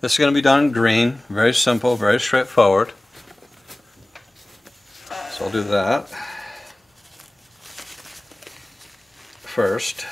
This is going to be done in green, very simple, very straightforward. So I'll do that first.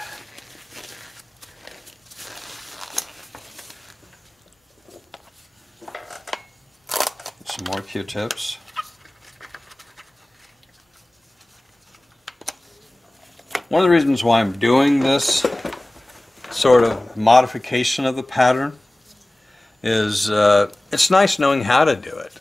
Some more Q-tips. One of the reasons why I'm doing this sort of modification of the pattern is uh, it's nice knowing how to do it.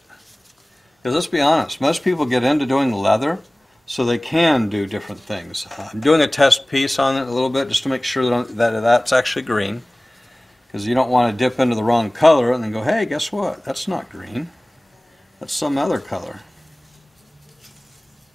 Because let's be honest, most people get into doing leather so they can do different things. I'm doing a test piece on it a little bit just to make sure that, that that's actually green. Because you don't want to dip into the wrong color and then go, hey, guess what? That's not green. That's some other color.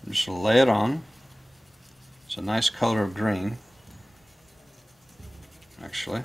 I'm just lay it on. It's a nice color of green, actually.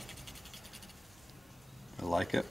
I like it.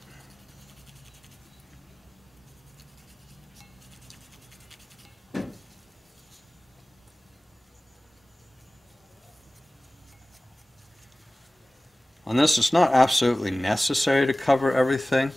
On this, it's not absolutely necessary to cover everything,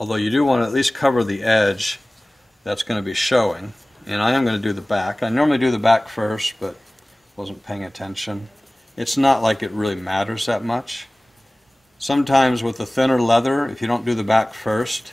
although you do want to at least cover the edge that's going to be showing. And I am going to do the back. I normally do the back first, but wasn't paying attention. It's not like it really matters that much. Sometimes with the thinner leather, if you don't do the back first,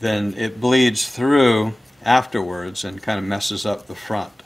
then it bleeds through afterwards and kind of messes up the front.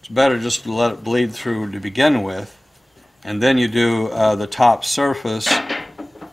It's better just to let it bleed through to begin with and then you do uh, the top surface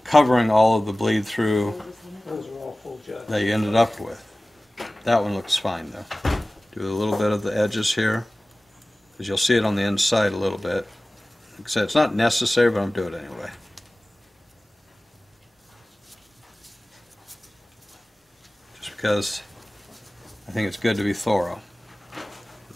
covering all of the bleed through that you ended up with. That one looks fine though. Do a little bit of the edges here because you'll see it on the inside a little bit. Like I said, it's not necessary, but I'm doing it anyway. Just because I think it's good to be thorough.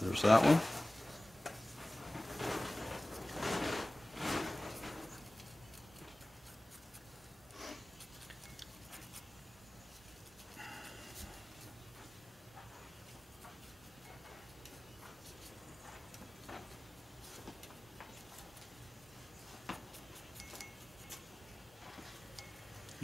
There's that one.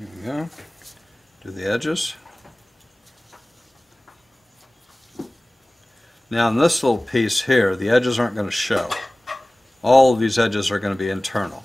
There we go. Do the edges. Now in this little piece here, the edges aren't going to show. All of these edges are going to be internal.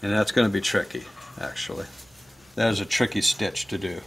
And that's going to be tricky, actually. That is a tricky stitch to do.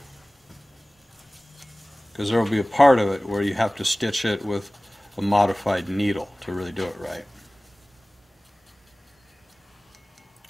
Because there will be a part of it where you have to stitch it with a modified needle to really do it right.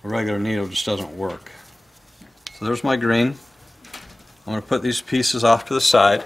A regular needle just doesn't work. So there's my green. I'm going to put these pieces off to the side.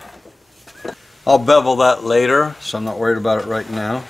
I'll bevel that later, so I'm not worried about it right now.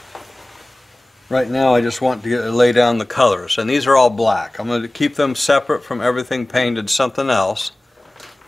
Right now I just want to get, lay down the colors, and these are all black. I'm going to keep them separate from everything painted something else,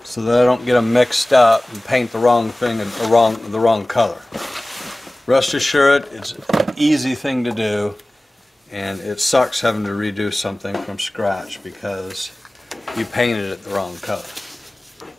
so that I don't get them mixed up and paint the wrong thing the wrong, the wrong color. Rest assured, it's an easy thing to do, and it sucks having to redo something from scratch because you painted it the wrong color.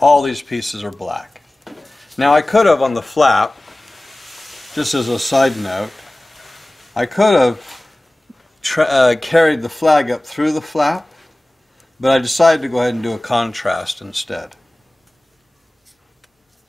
All these pieces are black. Now I could have on the flap, just as a side note, I could have uh, carried the flag up through the flap, but I decided to go ahead and do a contrast instead.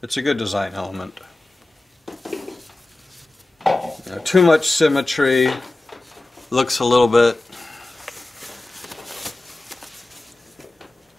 It's a good design element. You know, too much symmetry looks a little bit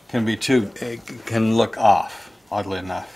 can be too, it can look off, oddly enough.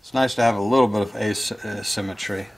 It's nice to have a little bit of asymmetry.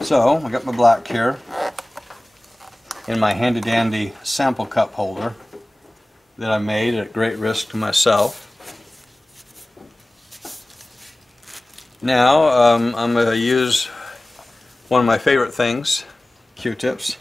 So, I got my black here in my handy dandy sample cup holder that I made at great risk to myself. Now, um, I'm going to use one of my favorite things, Q-tips.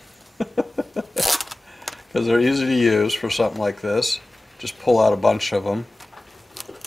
Because they're easy to use for something like this. Just pull out a bunch of them,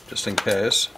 just in case.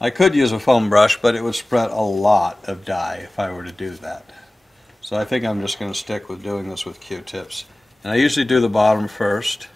I could use a foam brush, but it would spread a lot of dye if I were to do that. So I think I'm just going to stick with doing this with Q-tips. And I usually do the bottom first,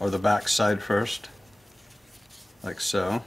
or the back side first, like so.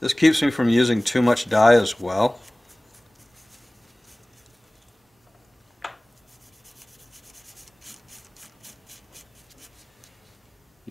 This keeps me from using too much dye as well.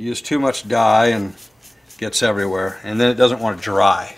Use too much dye and gets everywhere, and then it doesn't want to dry.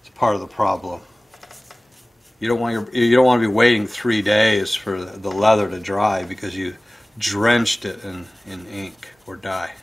It's part of the problem. You don't want your you don't want to be waiting three days for the leather to dry because you drenched it in, in ink or dye.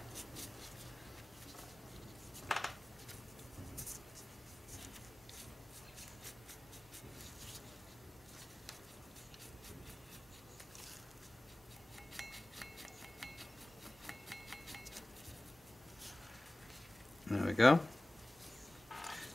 There we go.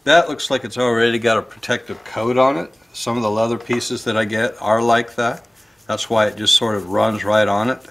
That looks like it's already got a protective coat on it. Some of the leather pieces that I get are like that. That's why it just sort of runs right on it.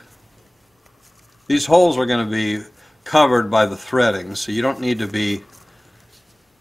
These holes are going to be covered by the threading, so you don't need to be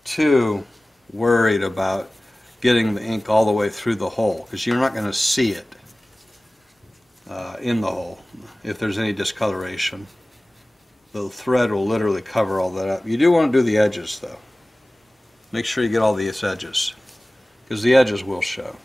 too worried about getting the ink all the way through the hole because you're not going to see it uh, in the hole if there's any discoloration the thread will literally cover all that up. You do want to do the edges though. Make sure you get all these edges because the edges will show.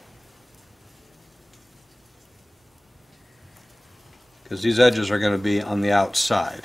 Because these edges are going to be on the outside.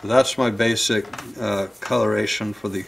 So that's my basic uh, coloration for the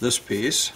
this piece.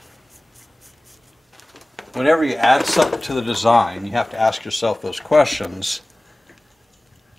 Whenever you add something to the design, you have to ask yourself those questions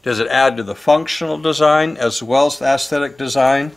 does it add to the functional design as well as the aesthetic design?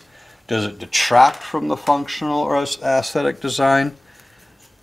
Does it detract from the functional or aesthetic design?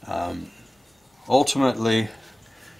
Um, ultimately,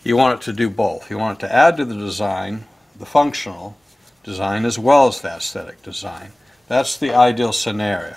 you want it to do both. You want it to add to the design, the functional design, as well as the aesthetic design. That's the ideal scenario.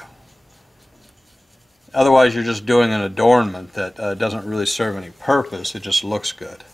Otherwise, you're just doing an adornment that uh, doesn't really serve any purpose. It just looks good.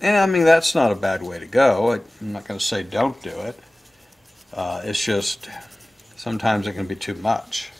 And I mean, that's not a bad way to go. I'm not going to say don't do it. Uh, it's just sometimes it can be too much.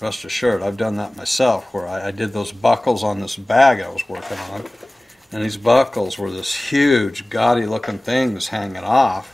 Rest assured, I've done that myself where I, I did those buckles on this bag I was working on. And these buckles were this huge, gaudy looking things hanging off.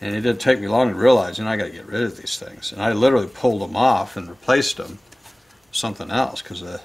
And it didn't take me long to realize, you know, I got to get rid of these things. And I literally pulled them off and replaced them with something else because I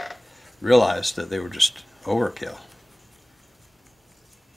realized that they were just overkill.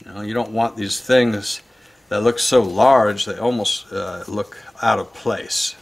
You know, you don't want these things that look so large they almost uh, look out of place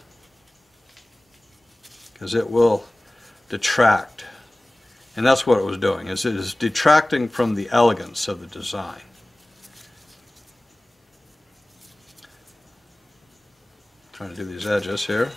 because it will detract. And that's what it was doing, is it is detracting from the elegance of the design. Trying to do these edges here.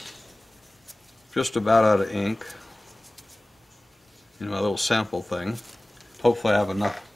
Just about out of ink. You know, my little sample thing. Hopefully I have enough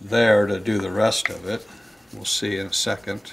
there to do the rest of it. We'll see in a second.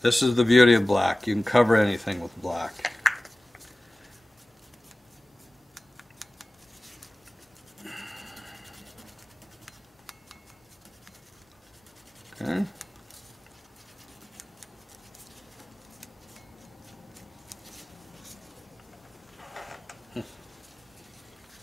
This is the beauty of black. You can cover anything with black. Okay.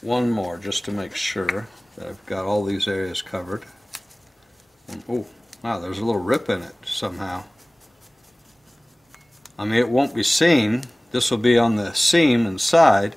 One more just to make sure that I've got all these areas covered. Oh, wow, there's a little rip in it somehow. I mean, it won't be seen. This will be on the seam inside,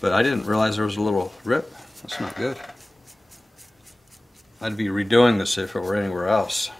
but I didn't realize there was a little rip. That's not good. I'd be redoing this if it were anywhere else.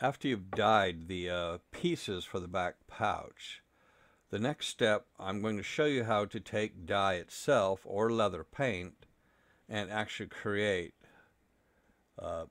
After you've dyed the uh, pieces for the back pouch, the next step, I'm going to show you how to take dye itself or leather paint and actually create uh,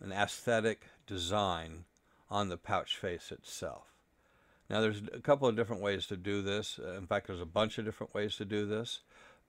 an aesthetic design on the pouch face itself. Now there's a couple of different ways to do this. Uh, in fact, there's a bunch of different ways to do this.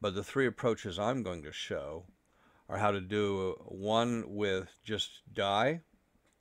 But the three approaches I'm going to show are how to do one with just dye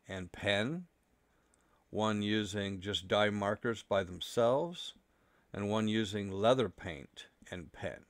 and pen, one using just dye markers by themselves, and one using leather paint and pen.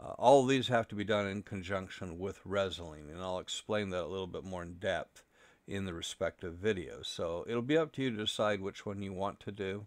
Uh, all of these have to be done in conjunction with Resolene, and I'll explain that a little bit more in depth in the respective videos. So it'll be up to you to decide which one you want to do.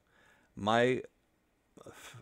My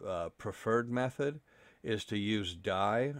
uh, preferred method is to use dye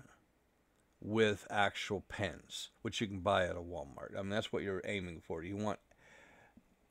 with actual pens, which you can buy at a Walmart. I mean, that's what you're aiming for. You want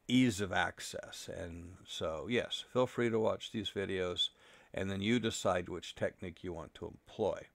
ease of access. And so, yes, feel free to watch these videos and then you decide which technique you want to employ.